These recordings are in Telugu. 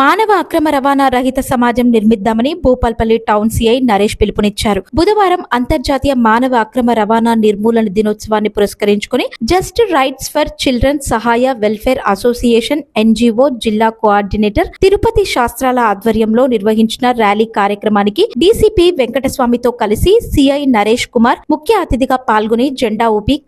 మానవ అక్రమ రవాణా రహిత సమాజం నిర్మిద్దామని భూపాల్పల్లి టౌన్ సిఐ నరేష్ పిలుపునిచ్చారు. బుధవారం అంతర్జాతీయ మానవ అక్రమ రవాణా నిర్మూలన దినోత్సవాన్ని పురస్కరించుకుని Just Rights for Children Sahaya Welfare Association NGO జిల్లా కోఆర్డినేటర్ తిరుపతి శాస్త్రాల ఆధ్వర్యంలో నిర్వహించిన ర్యాలీ కార్యక్రమానికి డీసీపీ వెంకటస్వామితో కలిసి సిఐ నరేష్ కుమార్ ముఖ్య అతిథిగా పాల్గొని జెండా ఊపి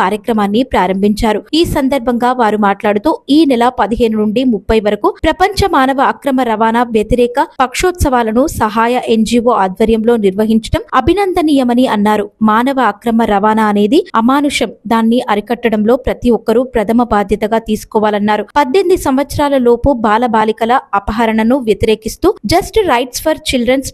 కార్యక్రమాన్ని ప్రారంభించారు. ఈ సందర్భంగా వారు మాట్లాడుతూ ఈ నెల పదిహేను నుండి ముప్పై వరకు ప్రపంచ మానవ అక్రమ రవాణా వ్యతిరేక పక్షోత్సవాలను సహాయ ఎన్జిఓ ఆధ్వర్యంలో నిర్వహించడం అభినందనీయమని అన్నారు. మానవ అక్రమ రవాణా అనేది అమానుషం. దాన్ని అరికట్టడంలో ప్రతి ఒక్కరూ ప్రథమ బాధ్యతగా తీసుకోవాలన్నారు. పద్దెనిమిది సంవత్సరాల లోపు బాల బాలికల అపహరణను వ్యతిరేకిస్తూ జస్ట్ రైట్స్ ఫర్ చిల్డ్రన్స్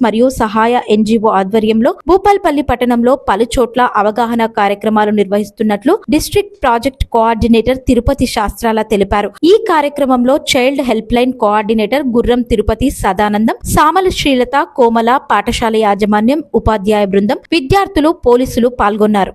మరియు సహాయ ఎన్జిఓ ఆధ్వర్యంలో భూపాల్పల్లి పట్టణంలో పలు చోట్ల అవగాహన కార్యక్రమాలు నిర్వహిస్తున్నట్లు డిస్ట్రిక్ట్ ప్రాజెక్ట్ కోఆర్డినేటర్ తిరుపతి శాస్త్రాల తెలిపారు. ఈ కార్యక్రమంలో చైల్డ్ హెల్ప్ లైన్ కోఆర్డినేటర్ గుర్ర తిరుపతి సదానందం సామల శ్రీలత కోమల పాఠశాల యాజమాన్యం ఉపాధ్యాయ బృందం విద్యార్థులు పోలీసులు పాల్గొన్నారు.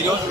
ఈరోజు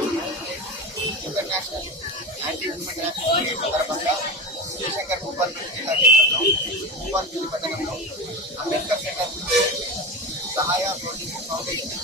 ఫౌండేషన్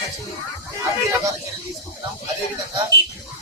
గవర్నమెంట్ అన్ని రకాల చర్యలు తీసుకుంటున్నాం అదేవిధంగా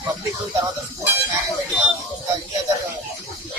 పబ్లిక్ తర్వాత స్పోర్ట్స్ మేనేజ్మెంట్ కానీ ఇంకా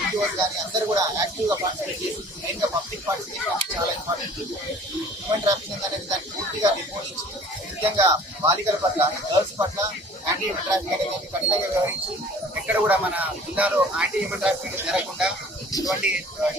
ఎన్జిఓస్ కానీ అందరూ కూడా యాక్టివ్గా పార్టిసిపేట్ చేసి మెయిన్గా పబ్లిక్ పార్టిసిపేషన్ చాలా ఇంపార్టెంట్ హ్యూమన్ ట్రాఫికింగ్ అనేది దాన్ని పూర్తిగా నిర్మూలించి ముఖ్యంగా బాలికల పట్ల గర్ల్స్ పట్ల యాంటీ హ్యూమన్ ట్రాఫిక్ అనేది కఠినంగా వ్యవహరించి ఎక్కడ కూడా మన జిల్లాలో యాంటీ హ్యూమన్ ట్రాఫిక్ జరగకుండా ఇటువంటి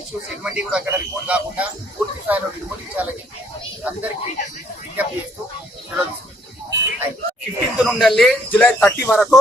ఇష్యూస్ ఎటువంటి కూడా అక్కడ రిపోర్ట్ కాకుండా పూర్తి స్థాయిలో నిర్మూలించాలని అందరికీ విజ్ఞప్తి చేస్తూ ఫిఫ్టీన్త్ నుండి వెళ్ళి జూలై థర్టీ వరకు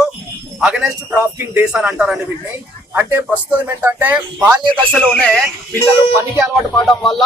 అగనెస్ట్ ట్రాఫికింగ్ డేస్ అని అంటారండి వీటిని. అంటే ప్రస్తుతం ఏంటంటే బాల్య దశలోనే పిల్లలు పనికి అలవాటు పడడం వల్ల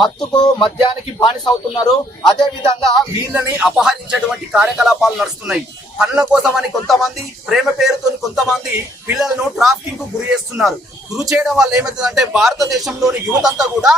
మత్తుకు మద్యానికి బానిస అవుతున్నారు. అదే విధంగా వీళ్ళని అపహరించేటువంటి కార్యకలాపాలు నడుస్తున్నాయి. పనుల కోసమని కొంతమంది ప్రేమ పేరుతో కొంతమంది పిల్లలను ట్రాఫికింగ్కు గురి చేస్తున్నారు. గురి చేయడం వల్ల ఏమవుతుందంటే భారతదేశంలోని యువతంతా కూడా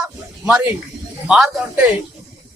మరి భారత అంటే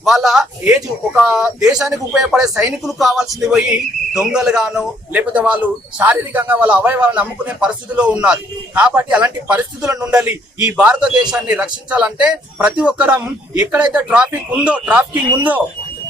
వాళ్ళ ఏజ్ ఒక దేశానికి ఉపయోగపడే సైనికులు కావాల్సింది పోయి దొంగలుగాను లేకపోతే వాళ్ళు శారీరకంగా వాళ్ళ అవయవాలను నమ్ముకునే పరిస్థితిలో ఉన్నారు. కాబట్టి అలాంటి పరిస్థితుల నుండి ఈ భారతదేశాన్ని రక్షించాలంటే ప్రతి ఒక్కరం ఎక్కడైతే ట్రాఫిక్ ఉందో ట్రాఫికింగ్ ఉందో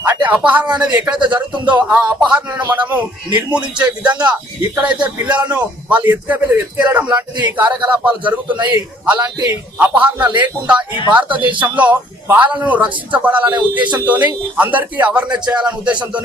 అంటే అపహరణ అనేది ఎక్కడైతే జరుగుతుందో ఆ అపహరణను మనము నిర్మూలించే విధంగా ఎక్కడైతే పిల్లలను వాళ్ళు ఎత్తుకెళ్ళి ఎత్తుకెళ్ళడం లాంటిది కార్యకలాపాలు జరుగుతున్నాయి. అలాంటి అపహరణ లేకుండా ఈ భారతదేశంలో బాలను రక్షించబడాలనే ఉద్దేశంతో అందరికీ అవేర్నెస్ చేయాలనే ఉద్దేశంతో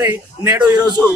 నేడు ఈరోజు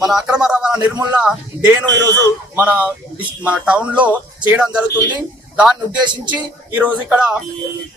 మన అక్రమ రవాణా నిర్మూలన డేను ఈరోజు మన మన టౌన్లో చేయడం జరుగుతుంది. దాన్ని ఉద్దేశించి ఈరోజు ఇక్కడ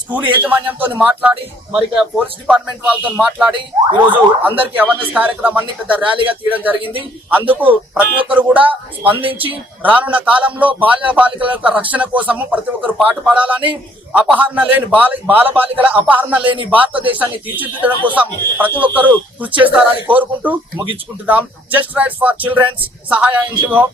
స్కూల్ యాజమాన్యంతో మాట్లాడి మరి పోలీస్ డిపార్ట్మెంట్ వాళ్ళతో మాట్లాడి ఈ రోజు అందరికీ అవేర్నెస్ కార్యక్రమాన్ని పెద్ద ర్యాలీగా తీయడం జరిగింది. అందుకు ప్రతి ఒక్కరు కూడా స్పందించి రానున్న కాలంలో బాల్య బాలికల యొక్క రక్షణ కోసము ప్రతి ఒక్కరు పాటుపడాలని అపహరణ లేని బాల బాల బాలికల అపహరణ లేని భారతదేశాన్ని తీర్చిదిద్దడం కోసం ప్రతి ఒక్కరు కృషి చేస్తారని కోరుకుంటూ ముగించుకుంటున్నాం. Just Rights for Childrens Sahaya NGO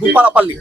Bhupalpalli.